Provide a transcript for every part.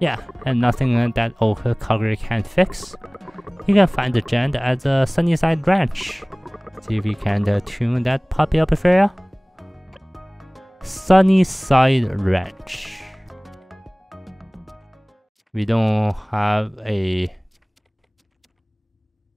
Yeah, and nothing that old Calgary can't fix. You can find the gent at the Sunnyside Ranch. See if you can uh, tune that puppy up for you. Sunnyside Ranch. We don't have a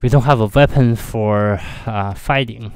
we don't have a weapon for uh, fighting.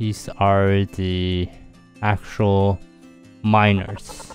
These are the actual miners.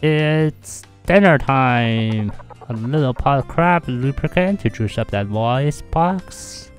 It's dinner time! A little pot of crab lubricant to juice up that voice box.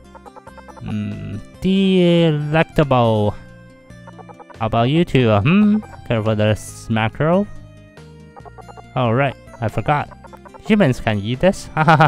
Mmm, delectable. How about you two? Hmm? Care for the mackerel? Oh right, I forgot. Humans can eat this? Haha.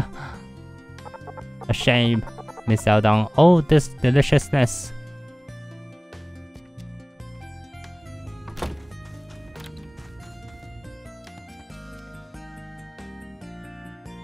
A shame miss out on all this deliciousness.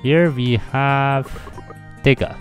Here we have Digger.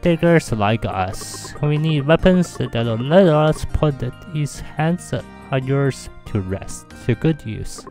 Diggers like us. We need weapons that'll let us put these hands of yours to rest to good use.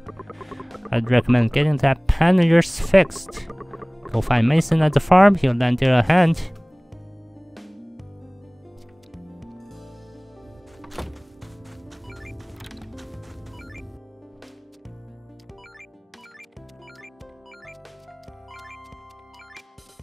I'd recommend getting that pan of yours fixed. Go find Mason at the farm, he'll lend you a hand.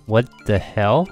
What the hell?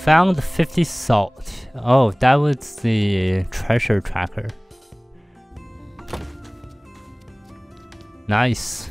Found 50 salt. Oh, that was the treasure tracker. Nice.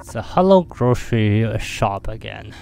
It's a hello grocery shop again.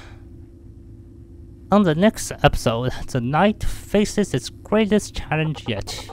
On the next episode, the knight faces its greatest challenge yet.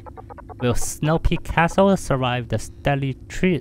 Will Snow Peak Castle survive the deadly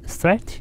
threat?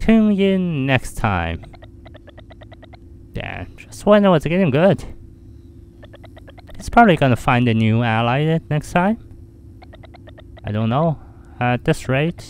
Tune in next time. Damn, just when I was getting good. He's probably gonna find a new ally next time. I don't know. At this rate,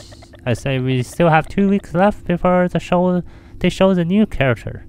I say we still have two weeks left before the show they show the new character.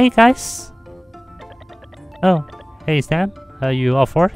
Hey guys! Oh, hey Sam, are you off work?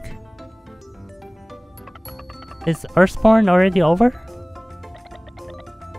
Is Earthborn already over?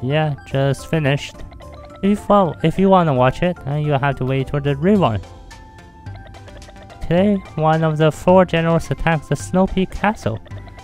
Yeah, just finished. If well, if you wanna watch it, then you have to wait for the rerun. Today, one of the four generals attacks the Snow Peak Castle,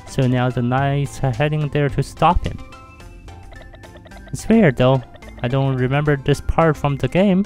so now the knights are heading there to stop him. It's weird though, I don't remember this part from the game.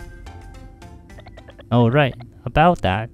Oh right, about that.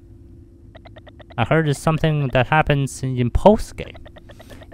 I heard it's something that happens in post-game.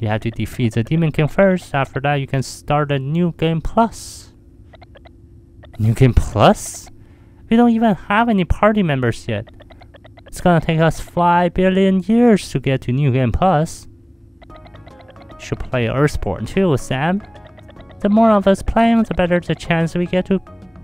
You have to defeat the Demon King first, after that you can start a New Game Plus. New Game Plus? We don't even have any party members yet. It's gonna take us 5 billion years to get to New Game Plus. Should play Earthborn too, Sam. The more of us playing, the better the chance we get to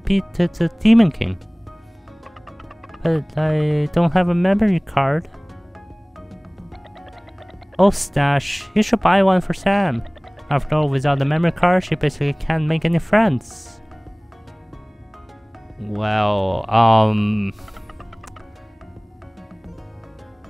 beat the, the Demon King but I don't have a memory card. Oh, Stash, you should buy one for Sam. After all, without the memory card, she basically can't make any friends. Well, um...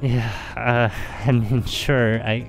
Yeah, uh, I mean, sure, I,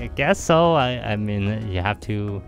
I guess so. I, I mean, you have to,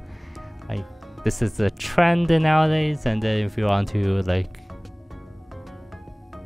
like, this is the trend nowadays, and if you want to, like,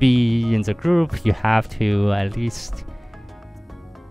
be in the group, you have to at least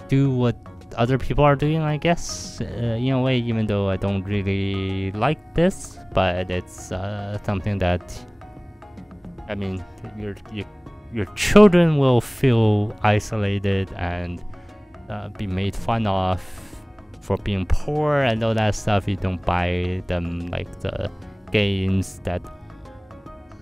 do what other people are doing, I guess, uh, in a way, even though I don't really like this, but it's uh, something that, I mean, your, your, your children will feel isolated and uh, be made fun of for being poor and all that stuff. You don't buy them like the games that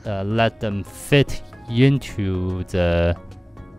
uh, let them fit into the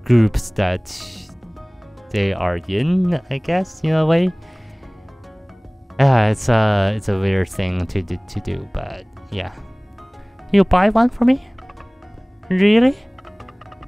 groups that they are in, I guess, in a way. Yeah, it's a it's a weird thing to do, to do, but yeah. You buy one for me? Really?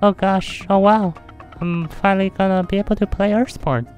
Oh gosh, oh wow. I'm finally gonna be able to play Earthborn.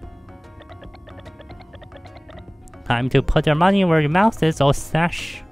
Time to put your money where your mouth is, oh old stash.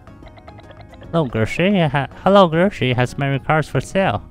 Hello, Gershi. Ha Hello, Gershi has many cards for sale.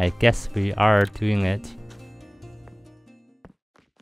I guess we are doing it.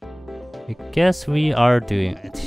I guess we are doing it.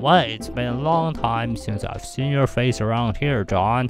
Why, it's been a long time since I've seen your face around here, John.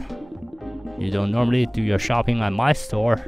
You don't normally do your shopping at my store.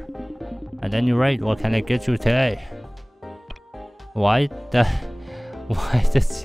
At any rate, what can I get you today? Why the... Why does...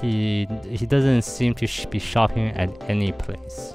He... He doesn't seem to be shopping at any place.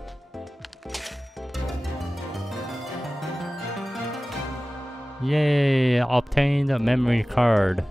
Yay, obtained a memory card.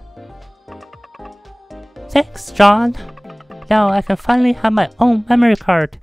Thanks, John. Now I can finally have my own memory card.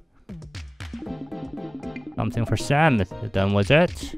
Something for Sam, done was it?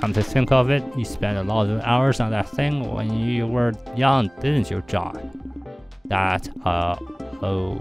Come to think of it, you spent a lot of hours on that thing when you were young, didn't you, John? That, uh, oh,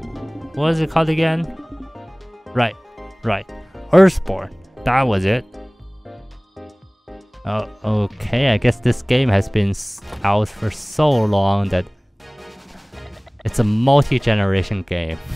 what was it called again? Right, right, Earthborn, that was it. Oh, okay, I guess this game has been out for so long that it's a multi-generation game.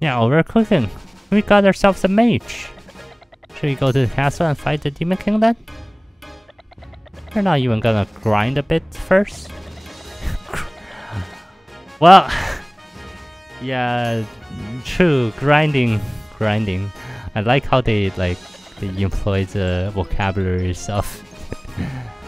Yeah, we're cooking. We got ourselves a mage. Should we go to the castle and fight the Demon King then? You're not even gonna grind a bit first? well, yeah, true, grinding, grinding. I like how they like they employ the vocabularies of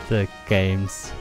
the games.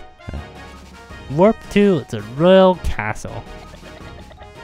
Warp to the Royal Castle.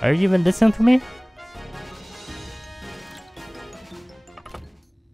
Are you even listening to me?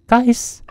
Guys,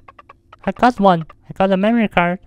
I got one. I got a memory card.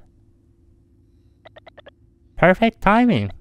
Perfect timing.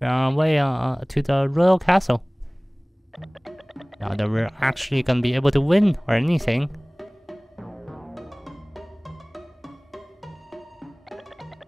We're on our way uh, to the Royal Castle. Now that we're actually gonna be able to win or anything.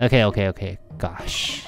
Okay, okay, okay. Gosh.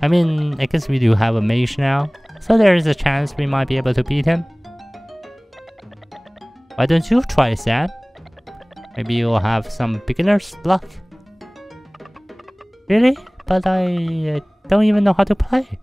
I mean, I guess we do have a mage now, so there is a chance we might be able to beat him. Why don't you try, Sam? Maybe you'll have some beginner's luck. Really? But I don't even know how to play.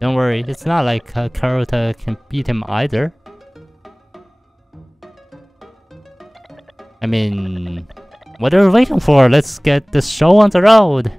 Don't worry, it's not like uh, Karota can beat him either. I mean, what are we waiting for? Let's get this show on the road.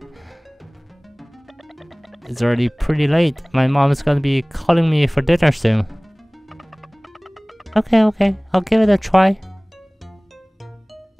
It's already pretty late. My mom is gonna be calling me for dinner soon. Okay, okay, I'll give it a try.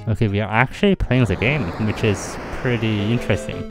Okay, we are actually playing the game, which is pretty interesting.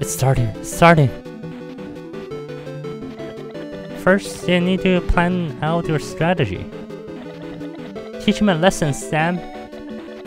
It's starting, it's starting. First, you need to plan out your strategy. Teach him a lesson, Sam.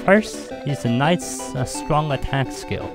First, use a nice, uh, strong attack skill.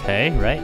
Okay, right?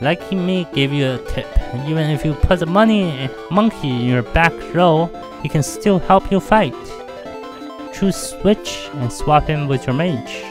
Like me gave you a tip. Even if you put the money monkey in your back row, he can still help you fight. Choose switch and swap him with your mage.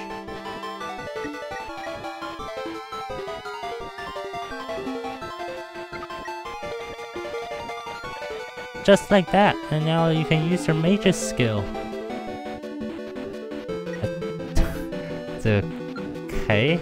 Just like that, and now you can use your mage's skill. okay.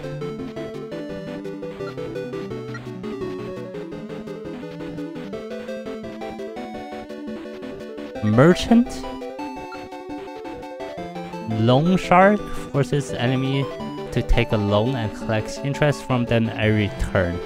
Merchant? Loan Shark forces enemy to take a loan and collects interest from them every turn.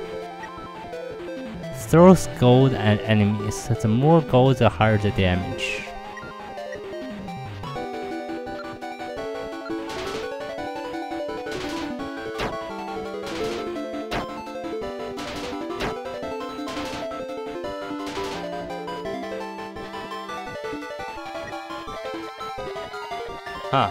Throws gold at enemies. The more gold, the higher the damage.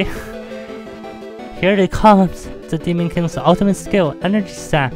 Okay. Here it comes! The Demon King's ultimate skill, Energy Sap.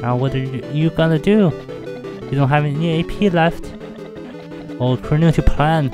Now what are you gonna do? You don't have any AP left. Oh, according to plan.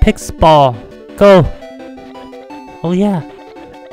Pix ball, go! Oh yeah,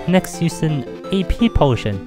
next use an AP potion.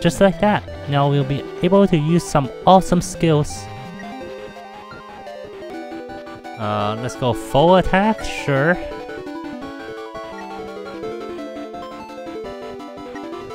Just like that, now we'll be able to use some awesome skills. Uh, let's go full attack, sure.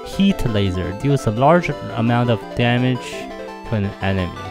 Heat laser deals a large amount of damage to an enemy.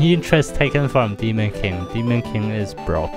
Interest taken from Demon King. Demon King is broke.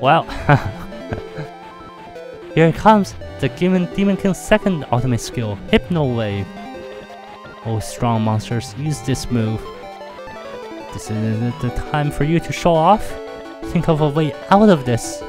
Well, here comes. The Demon, Demon King's second ultimate skill, Hypno Wave. Oh, strong monsters, use this move. This is the time for you to show off. Think of a way out of this.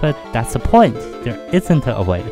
But that's the point. There isn't a way.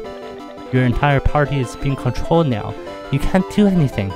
Your entire party is being controlled now. You can't do anything.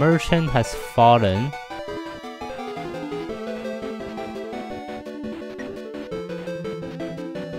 Merchant has fallen.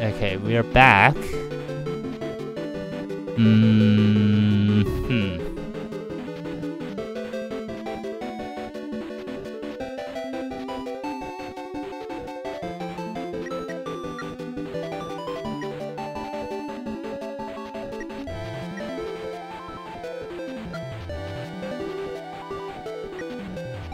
Okay, we are back. Mm hmm.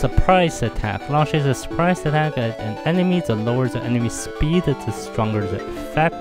Surprise attack. Launches a surprise attack at an enemy The lower the enemy's speed the stronger the effect.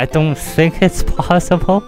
I don't think it's possible.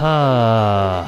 Wow.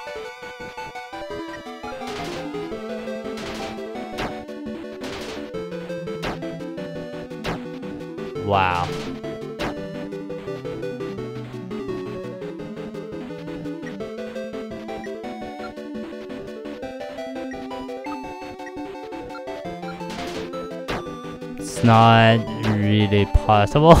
It's not really possible.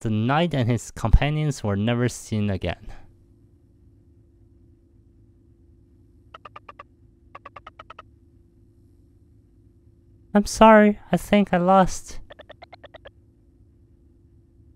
the knight and his companions were never seen again. I'm sorry, I think I lost.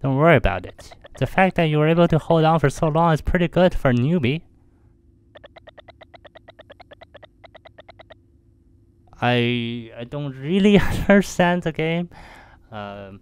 Don't worry about it. The fact that you were able to hold on for so long is pretty good for a newbie. I I don't really understand the game, um,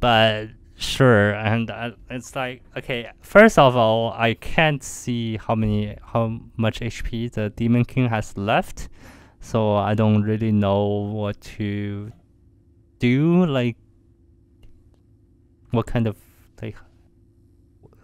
but sure. And uh, it's like okay. First of all, I can't see how many how much HP the Demon King has left so I don't really know what to do like what kind of like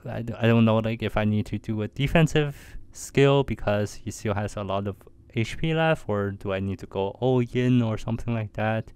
I, I don't know like if I need to do a defensive skill because he still has a lot of HP left or do I need to go all in or something like that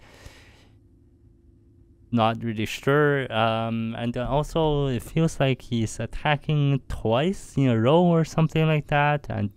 not really sure. Um, and then also it feels like he's attacking twice in a row or something like that, and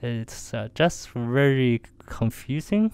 it's uh, just very confusing.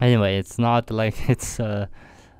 Anyway, it's not like it's uh,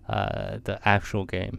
uh, the actual game.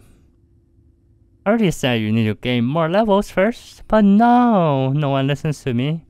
Already said you need to gain more levels first, but no, no one listens to me.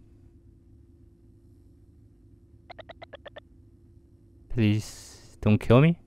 Please don't kill me.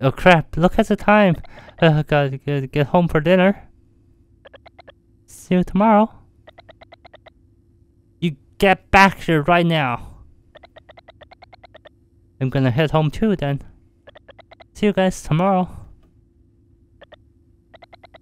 Oh crap, look at the time. Uh, gotta get, get home for dinner. See you tomorrow. You get back here right now. I'm gonna head home too then. See you guys tomorrow.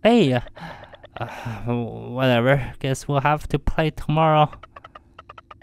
Hey, uh, whatever. Guess we'll have to play tomorrow.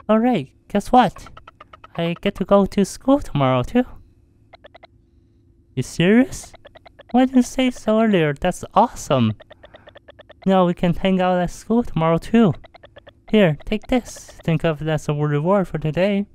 Alright, guess what? I get to go to school tomorrow too. You serious? Why didn't you say so earlier? That's awesome. Now we can hang out at school tomorrow too. Here, take this. Think of it as a reward for today.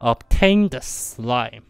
Obtain the slime.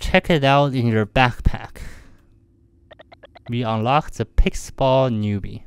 Check it out in your backpack. We unlocked the Pixball newbie.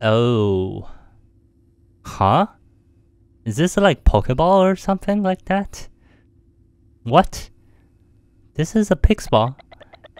Oh. Huh? Is this like Pokeball or something like that? What? This is a Pixball.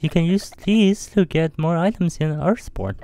You can use these to get more items in Earthborn.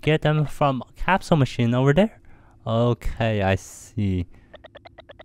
Get them from a capsule machine over there. Okay, I see.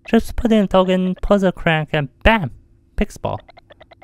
Just put in token, puzzle crank, and bam! Pixball.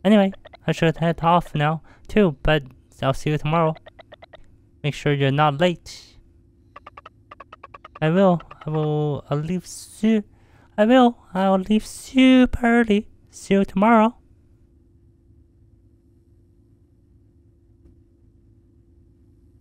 Anyway, I should head off now, too, but I'll see you tomorrow. Make sure you're not late. I will. I will. I'll leave soon. I will. I'll leave super early. See you tomorrow.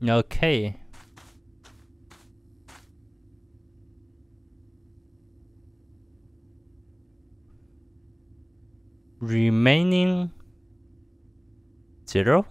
Okay. Remaining zero?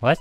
What?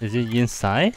Is it inside?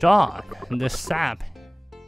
John, the sap.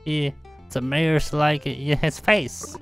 He, the mayor's like in his face.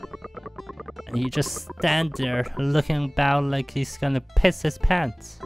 And he just stand there looking about like he's gonna piss his pants.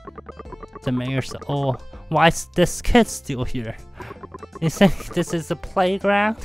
The mayor's, oh, why is this kid still here? You think this is a playground?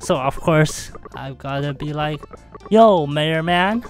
So of course, I've gotta be like, yo, mayor man,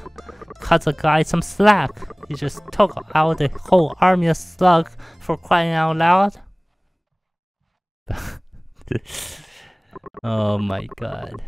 cut the guy some slack. He just took out the whole army of slug for crying out loud. oh my god.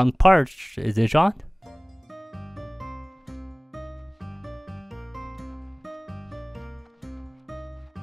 Tongue parched, is it John?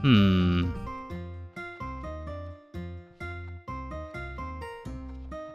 Hmm.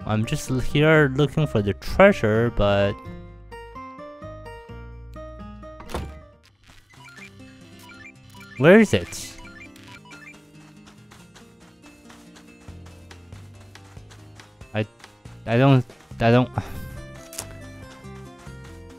I'm just here looking for the treasure, but Where is it? I I don't I don't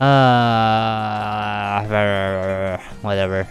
uh whatever.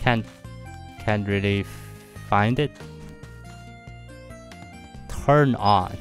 Can't can't really find it. Turn on.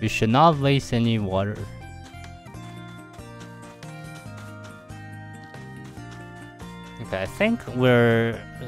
We should not waste any water. I think we're... Uh,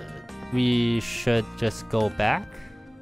we should just go back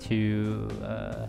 to... Uh,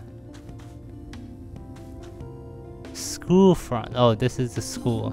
school front. Oh, this is the school.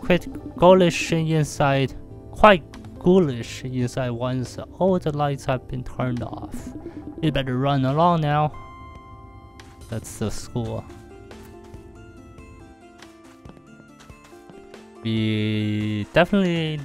Quite ghoulish inside. Quite ghoulish inside once all the lights have been turned off. You better run along now. That's the school. We definitely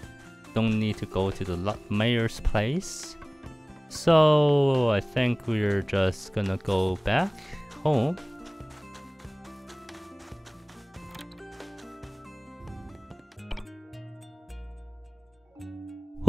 don't need to go to the mayor's place. So I think we're just gonna go back home.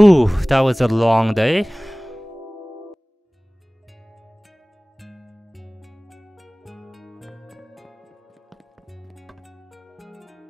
Ooh, that was a long day.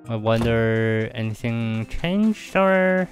I wonder anything changed or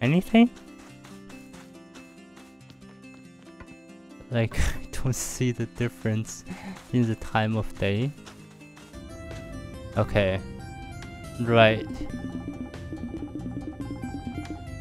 anything? Like, I don't see the difference in the time of day. Okay. Right.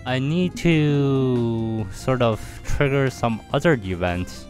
I need to sort of trigger some other event.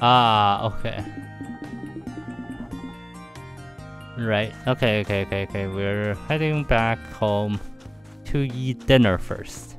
Ah, okay. Right, okay, okay, okay, okay. We're heading back home to eat dinner first.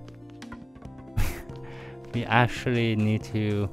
we actually need to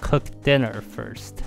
cook dinner first.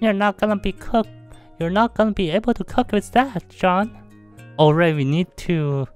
You're not gonna be cook. You're not gonna be able to cook with that, John. Alright, we need to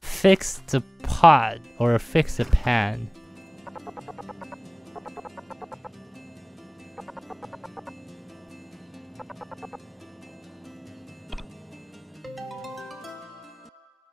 fix the pot or fix the pan.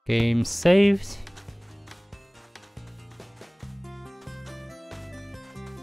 Game saved.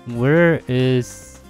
Where is...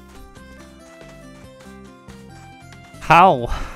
How?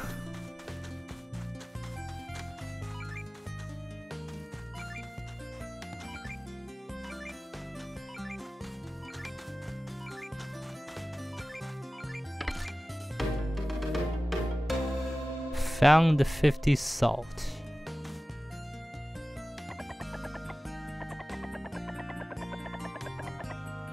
Found the 50 salt.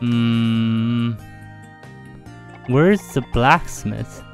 Hmm. Where's the blacksmith?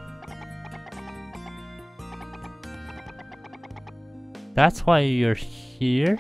That's why you're here?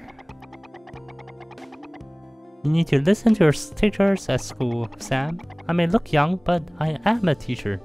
You need to listen to your teachers at school, Sam. I may look young, but I am a teacher.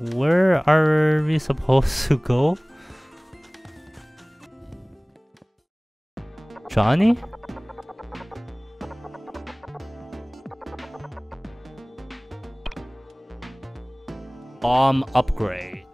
Where are we supposed to go? Johnny? Bomb upgrade.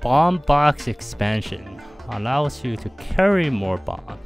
Bomb box expansion allows you to carry more bombs.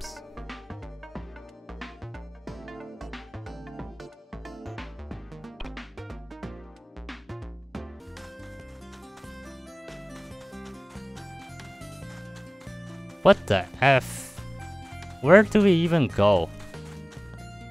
What the F? Where do we even go?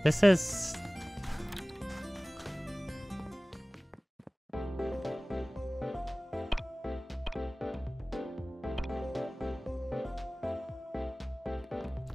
This is...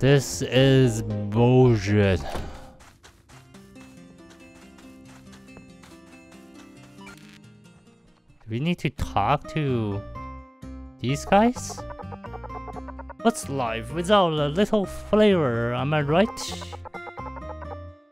This is bullshit. We need to talk to these guys? What's life without a little flavor, am I right?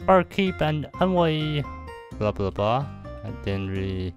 Barkeep and envoy blah blah blah. I didn't really...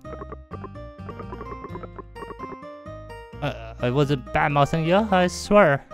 Uh, I wasn't bad mouthing you, I swear.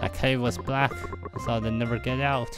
That cave was black, I thought I'd never get out.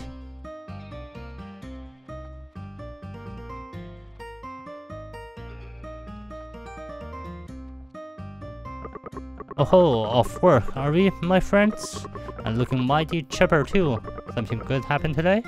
Oh, off work, are we, my friends? And looking mighty chipper too. Something good happened today?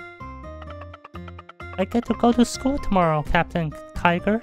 I get to go to school tomorrow, Captain Tiger.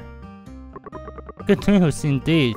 Good news indeed.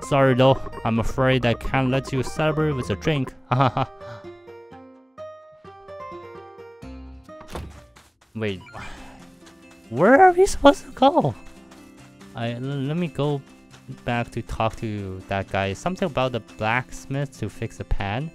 Sorry though, I'm afraid I can't let you celebrate with a drink. Wait, where are we supposed to go? I let me go back to talk to that guy. Something about the blacksmith to fix a pan.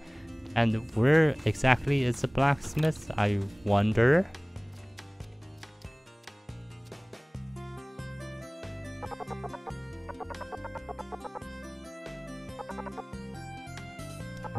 And where exactly is the blacksmith, I wonder?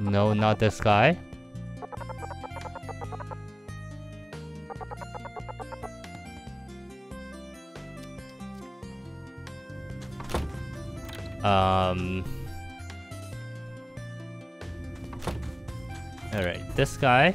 No, not this guy. Um. Alright, this guy.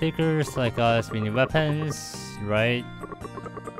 Figures like us, mini weapons, right?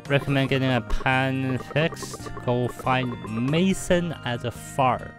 Recommend getting a pan fixed. Go find Mason at a farm.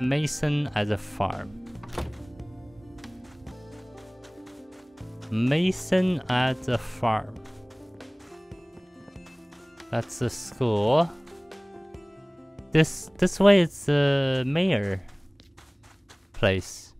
Mason at a farm. Mason at the farm. That's the school. This this way it's the mayor place.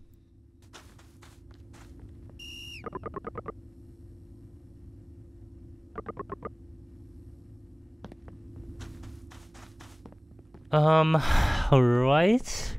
Um, right?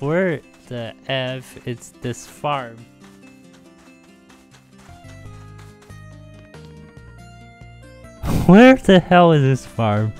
Where the F is this farm? Where the hell is this farm?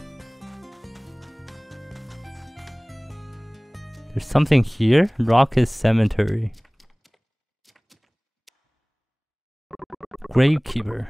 There's something here? Rocket Cemetery. Gravekeeper.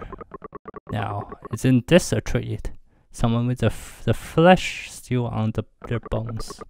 Now, in this retreat. Someone with the, the flesh still on the, their bones.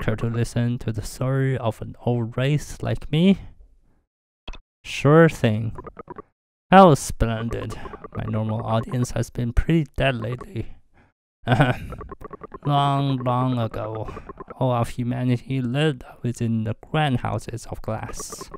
Care to listen to the story of an old race like me? Sure thing. How splendid. My normal audience has been pretty dead lately. long, long ago, all of humanity lived within the grand houses of glass,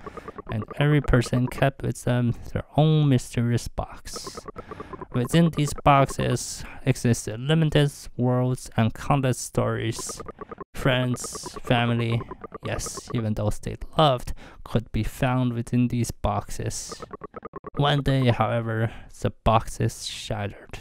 and every person kept with them their own mysterious box. Within these boxes existed limited worlds and countless stories. Friends, family, yes, even those they loved, could be found within these boxes. One day, however, the boxes shattered,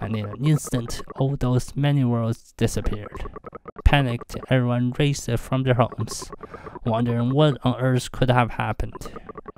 and in an instant, all those many worlds disappeared. Panicked, everyone raced from their homes, wondering what on earth could have happened.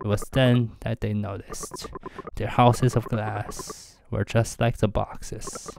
It was then that they noticed. Their houses of glass were just like the boxes,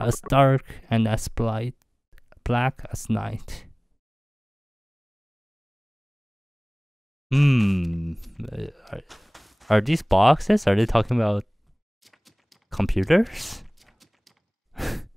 as dark and as blight, black as night. Hmm. Uh, are these boxes? Are they talking about computers?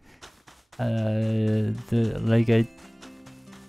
uh, the like I,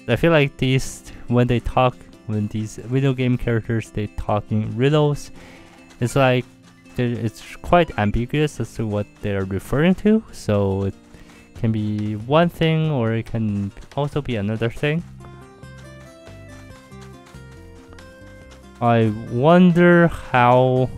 I feel like these when they talk when these video game characters they talking riddles, it's like it's quite ambiguous as to what they're referring to. So it can be one thing or it can also be another thing. I wonder how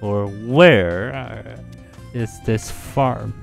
or where uh, this farm?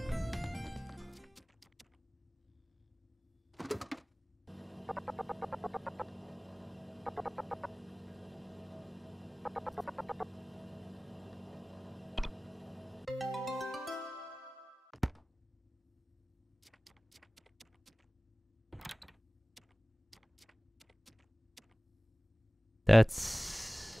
That's...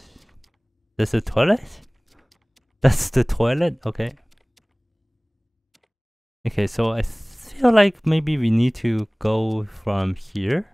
That's the toilet? That's the toilet? Okay. Okay, so I feel like maybe we need to go from here.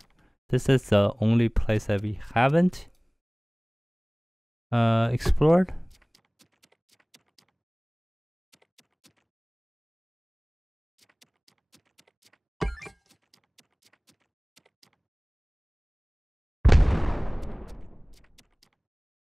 This is the only place that we haven't uh, explored.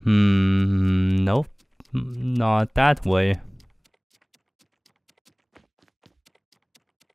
Hmm, nope. Not that way.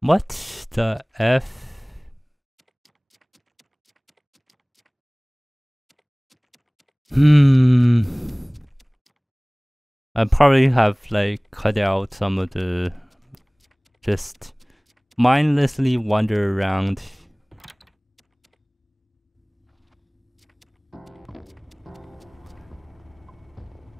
What the F? Hmm. I probably have like cut out some of the just mindlessly wander around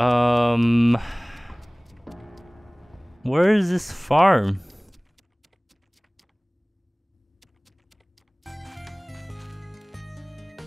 Um, where is this farm?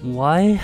Why?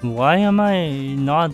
Why am I not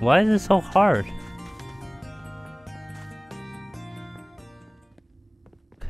Why is it so hard?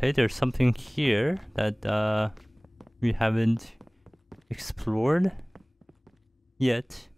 Okay, there's something here that uh, we haven't explored yet.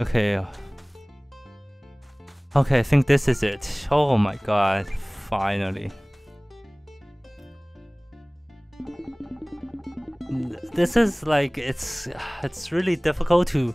Okay. Okay, I think this is it. Oh my god, finally. This is like it's it's really difficult to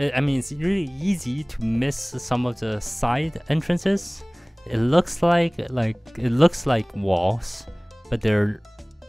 I mean it's really easy to miss some of the side entrances. It looks like like it looks like walls, but they're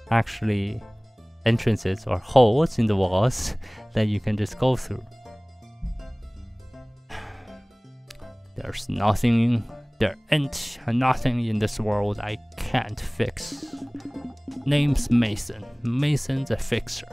actually entrances or holes in the walls that you can just go through. There's nothing, there ain't nothing in this world I can't fix. Name's Mason. Mason's a fixer.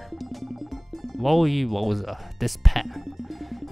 Wowie Woza, this pen.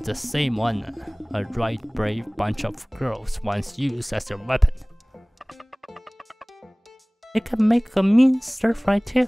The same one a right brave bunch of girls once used as their weapon. It can make a mean stir fry too.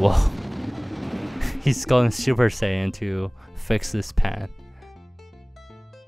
Whoa. He's going Super Saiyan to fix this pan.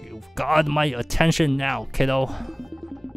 You've got my attention now, kiddo.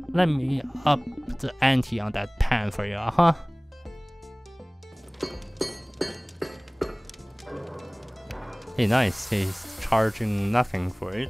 Let me up the ante on that pan for you, huh? Hey, nice. He's charging nothing for it.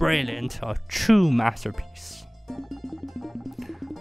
Brilliant, a true masterpiece.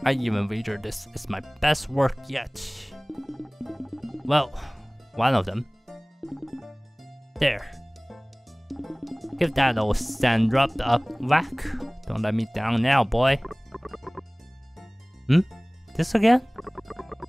I even wager this is my best work yet. Well, one of them. There. Give that old sand rub a whack. Don't let me down now, boy. Hmm? This again?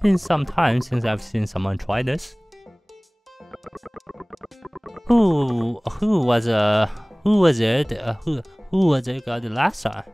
Been some time since I've seen someone try this. Who who was uh who was it? Uh, who who was it got the last time?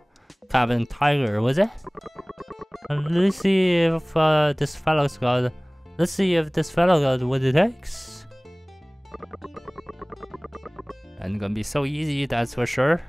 Cabin Tiger was it? Uh, let's see if uh, this fellow's got. Let's see if this fellow got what it takes. And gonna be so easy, that's for sure.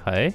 Okay.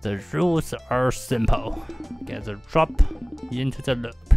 The rules are simple. Get the drop into the loop.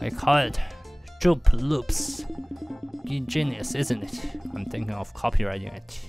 I call it Droop Loops. Ingenious, isn't it? I'm thinking of copywriting it.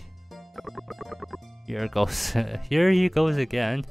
Here goes. here he goes again.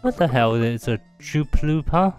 What the hell is a Droop Loop, huh?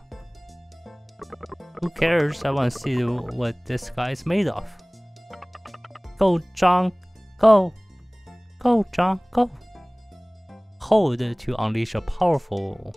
Who cares? I want to see what this guy is made of. Go, John! Go! Go, John! Go! Hold to unleash a powerful.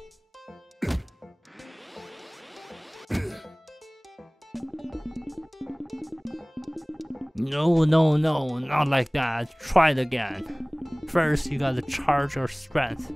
No, no, no, not like that. Try it again. First, you gotta charge your strength.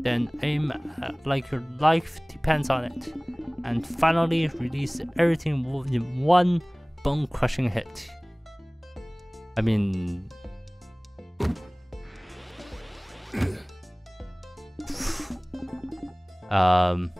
Then aim uh, like your life depends on it. And finally, release everything in one bone crushing hit. I mean. um,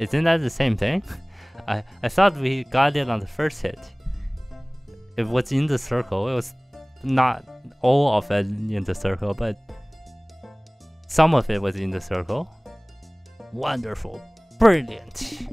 isn't that the same thing? I, I thought we got it on the first hit. It was in the circle. It was not all of it in the circle, but some of it was in the circle. Wonderful. Brilliant.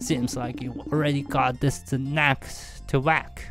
Seems like you already got this to knack to whack.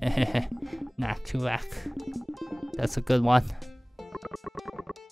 knack to whack. That's a good one.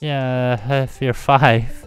Yeah, you're five.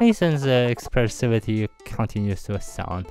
Mason's uh, expressivity continues to astound.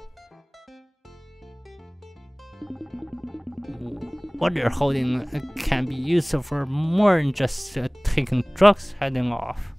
What you're holding can be used for more than just uh, taking drugs heading off.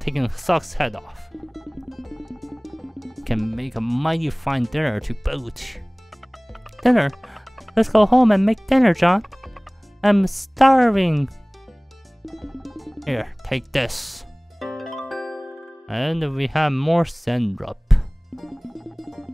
Taking Sock's head off. Can make a mighty fine dinner to boot. Dinner? Let's go home and make dinner, John. I'm starving. Here, take this. And we have more sand drop.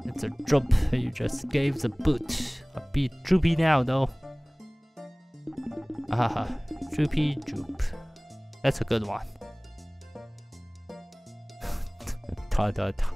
It's a drop you just gave the boot. Bit droopy now though. Ah, droopy droop. That's a good one. ta ta ta.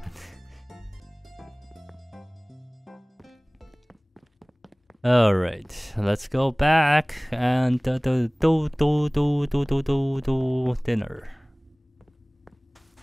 Alright, let's go back and do do do do do do do do do dinner.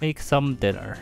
Make some dinner.